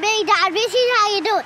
Me, Dad. This is how you do it.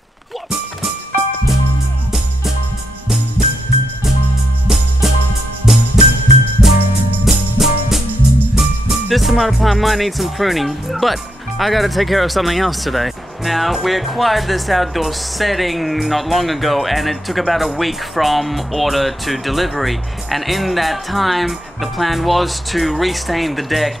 This tomato plant might need some pruning, but I gotta take care of something else today. Now, we acquired this outdoor setting not long ago and it took about a week from order to delivery. And in that time, the plan was to restain the deck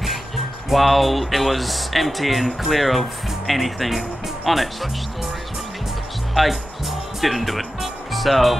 while it was empty and clear of anything on it. I didn't do it, so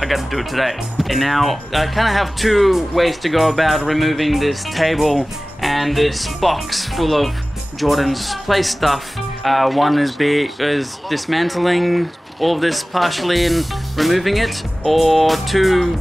I gotta do it today. And now, I kinda have two ways to go about removing this table and this box full of Jordan's play stuff. Uh, one is be is dismantling all of this partially and removing it, or two,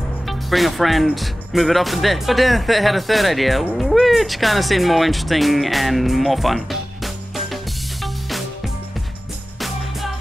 bring a friend, move it off the deck. But then I had a third idea, which kind of seemed more interesting and more fun.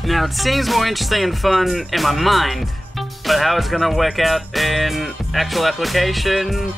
Now it seems more interesting and fun in my mind, but how it's gonna work out in actual application,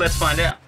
let's find out.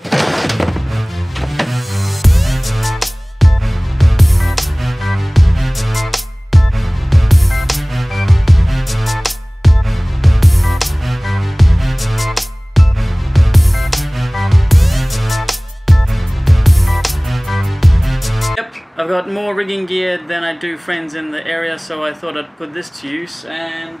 Got more rigging gear than I do friends in the area, so I thought I'd put this to use and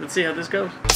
let's see how this goes.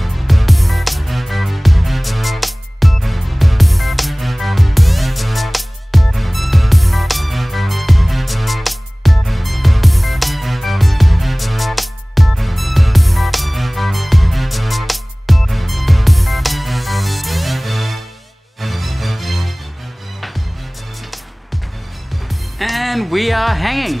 And we are hanging.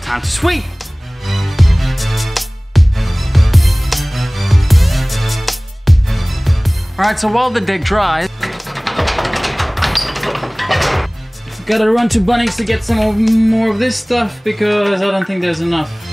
Time to sweep. All right, so while the deck dries, gotta run to Bunnings to get some more of this stuff because I don't think there's enough.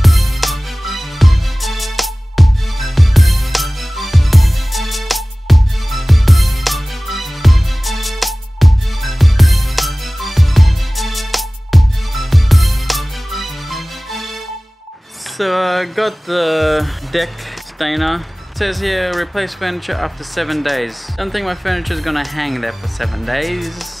So I got the deck stainer. It says here replace furniture after seven days. Don't think my furniture is gonna hang there for seven days.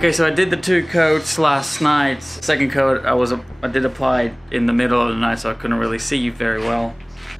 Okay, so I did the two coats last night. Second coat, I was I did apply in the middle of the night, so I couldn't really see you very well.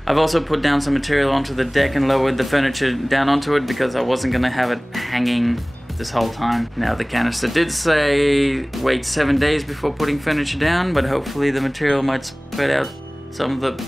I've also put down some material onto the deck and lowered the furniture down onto it because I wasn't gonna have it hanging this whole time. Now the canister did say wait seven days before putting furniture down, but hopefully the material might spread out some of the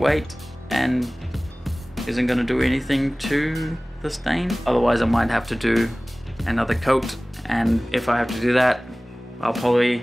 weight and isn't gonna do anything to the stain. Otherwise I might have to do another coat and if I have to do that I'll probably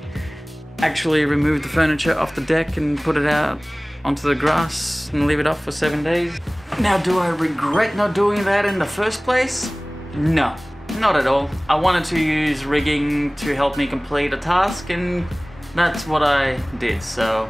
actually remove the furniture off the deck and put it out onto the grass and leave it off for seven days. Now do I regret not doing that in the first place? No, not at all. I wanted to use rigging to help me complete a task and that's what I did so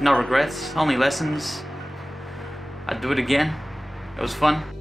no regrets, only lessons. I'd do it again. It was fun.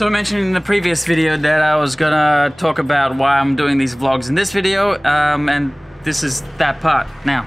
So I mentioned in the previous video that I was gonna talk about why I'm doing these vlogs in this video, um, and this is that part now.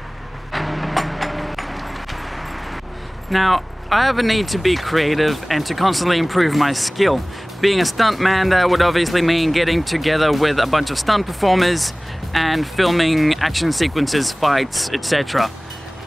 Now, I have a need to be creative and to constantly improve my skill. Being a stuntman, that would obviously mean getting together with a bunch of stunt performers and filming action sequences, fights, etc.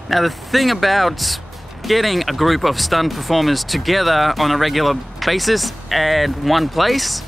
Now the thing about getting a group of stunt performers together on a regular basis at one place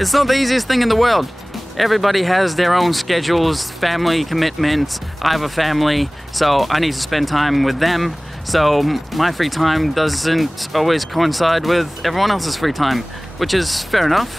It's not the easiest thing in the world. Everybody has their own schedules, family commitments. I have a family, so I need to spend time with them. So my free time doesn't always coincide with everyone else's free time, which is fair enough.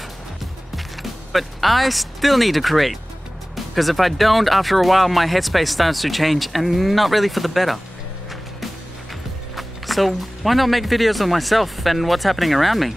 But I still need to create. Because if I don't, after a while, my headspace starts to change and not really for the better. So why not make videos of myself and what's happening around me?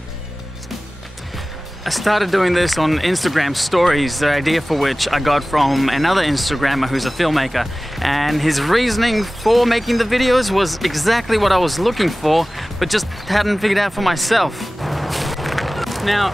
I started doing this on Instagram stories, the idea for which I got from another Instagrammer who's a filmmaker. And his reasoning for making the videos was exactly what I was looking for, but just hadn't figured out for myself. Now,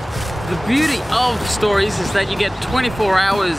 the beauty of stories is that you get 24 hours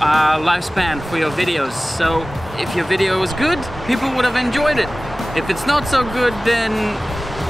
uh, lifespan for your videos. So if your video is good, people would have enjoyed it. If it's not so good, then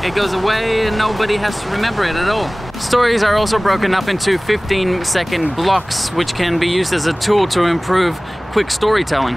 it goes away and nobody has to remember it at all. Stories are also broken up into 15 second blocks, which can be used as a tool to improve quick storytelling.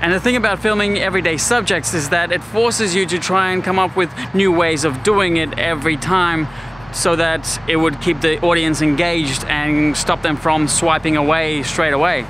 And the thing about filming everyday subjects is that it forces you to try and come up with new ways of doing it every time so that it would keep the audience engaged and stop them from swiping away straight away.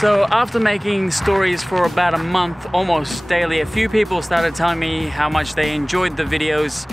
So after making stories for about a month, almost daily, a few people started telling me how much they enjoyed the videos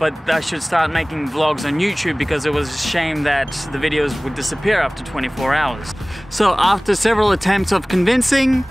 but I should start making vlogs on YouTube because it was a shame that the videos would disappear after 24 hours. So after several attempts of convincing,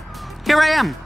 here I am.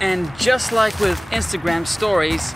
And just like with Instagram stories,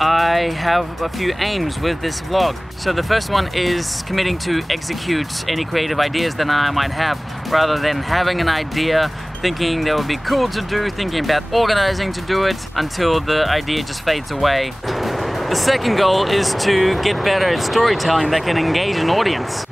I have a few aims with this vlog. So the first one is committing to execute any creative ideas that I might have rather than having an idea thinking that would be cool to do, thinking about organizing to do it until the idea just fades away. The second goal is to get better at storytelling that can engage an audience.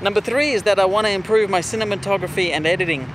Number three is that I want to improve my cinematography and editing.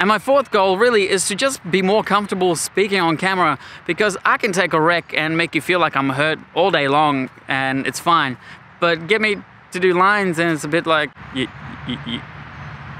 And my fourth goal really is to just be more comfortable speaking on camera because I can take a wreck and make you feel like I'm hurt all day long and it's fine. But get me to do lines and it's a bit like, you, you, you,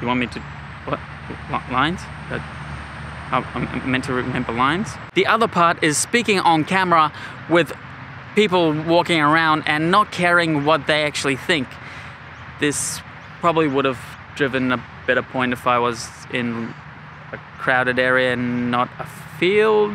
you want me to, what, lines? I'm meant to remember lines. The other part is speaking on camera with people walking around and not caring what they actually think. This probably would have driven a better point if I was in a crowded area and not a field.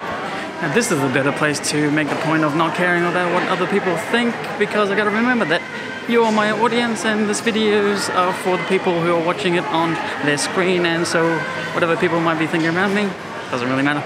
And this is a better place to make the point of not caring about what other people think because I gotta remember that you are my audience and this videos are for the people who are watching it on their screen and so whatever people might be thinking around me doesn't really matter.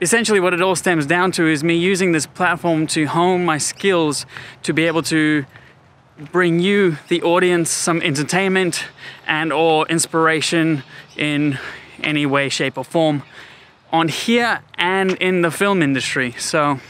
Essentially what it all stems down to is me using this platform to hone my skills to be able to bring you, the audience, some entertainment and or inspiration in any way, shape or form on here and in the film industry. So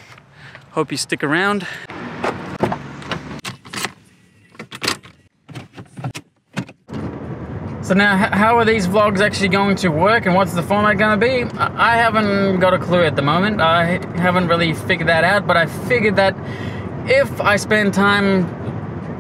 hope you stick around. So now, how are these vlogs actually going to work and what's the format going to be? I haven't got a clue at the moment. I haven't really figured that out, but I figured that if I spend time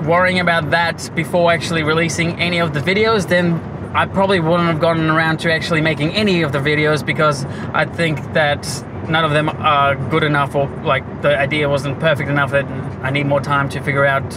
worrying about that before actually releasing any of the videos, then I probably wouldn't have gotten around to actually making any of the videos because I think that none of them are good enough or like the idea wasn't perfect enough that I need more time to figure out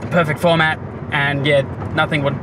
the perfect format and yeah, nothing would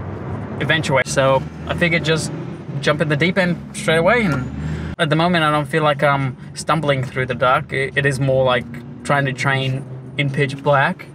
eventuate. So I figured just jump in the deep end straight away. And at the moment, I don't feel like I'm stumbling through the dark. it is more like trying to train in pitch black.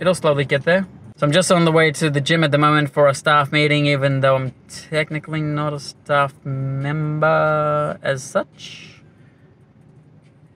It'll slowly get there. So I'm just on the way to the gym at the moment for a staff meeting, even though I'm technically not a staff member as such.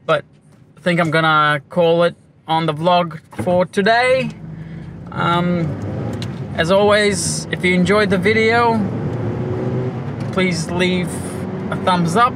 But I think I'm gonna call it on the vlog for today. Um, as always, if you enjoyed the video, please leave a thumbs up.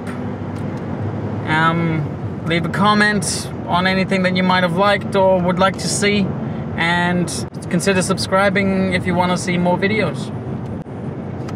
Um, leave a comment on anything that you might have liked or would like to see. And consider subscribing if you want to see more videos.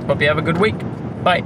Hope you have a good week. Bye.